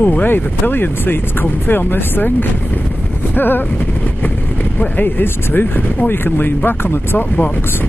Oh, hey, the pillion seat's comfy on this thing. Wait, hey, it is too. Or you can lean back on the top box.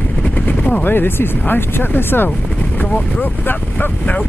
Oh, hey, this is nice. Check this out. Come on. Oh, no, no, no.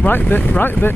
Right bit, right bit.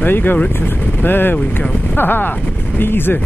There you go, Richard. There we go. Haha, easy.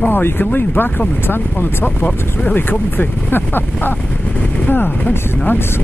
Oh, you can lean back on the tank, on the top box. It's really comfy. ah, this is nice.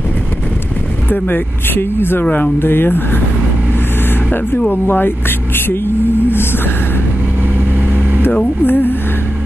They make cheese around here. Everyone likes cheese, don't they?